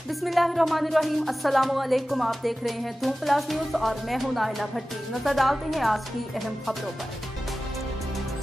अस्सलाम वालेकुम आप देख रहे हैं धूम प्लस न्यूज़ और मैं हूँ नाहिला भट्टी। नज़र डालते हैं आज की अहम खबरों पर।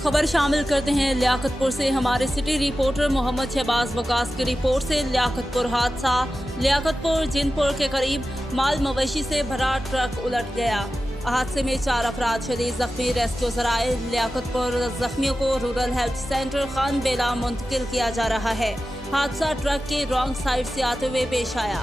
खबर शामिल करते हैं लियाकतपुर से। हमारे सिटी रिपोर्टर मोहम्मद शहबाज वकास की रिपोर्ट से लियाकतपुर हादसा। लियाकतपुर जिनपुर के करीब माल मवेशी से भरा ट्रक उलट गया। हादसे में चार अफराद शरीर जख्मी रेस्क्यू जराए लियाकतपुर जख्मियों को rural health centre Khan Bela मुंतकिल किया जा रहा है। हादसा ट्रक के रॉन्ग साइड से आते हुए पेश आया।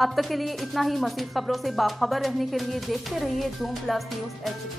अब तक के लिए इतना ही। मजीद खबरों से बाखबर रहने के लिए देखते रहिए धूम प्लस न्यूज़ एच